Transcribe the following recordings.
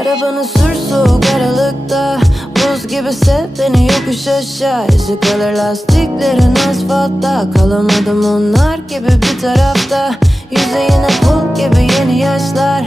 Arabanı sür soğuk aralıkta. Buz gibi sev beni yokuş aşağı. İzi kalır lastiklerin asfaltta. Kalamadım onlar gibi bir tarafta. Yüzeyine pul gibi yeni yaşlar.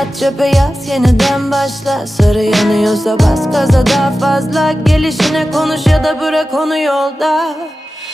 At çöpe yaz yeniden başla. Sarı yanıyorsa bas gaza daha fazla. Gelişine konuş ya da bırak onu yolda.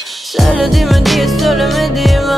Söylediğimi diye söylemediğimi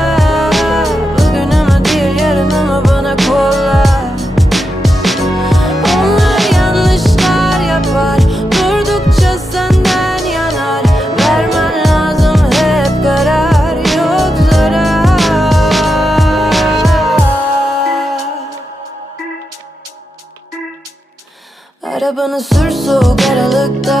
Arabanı sür soğuk aralıkta.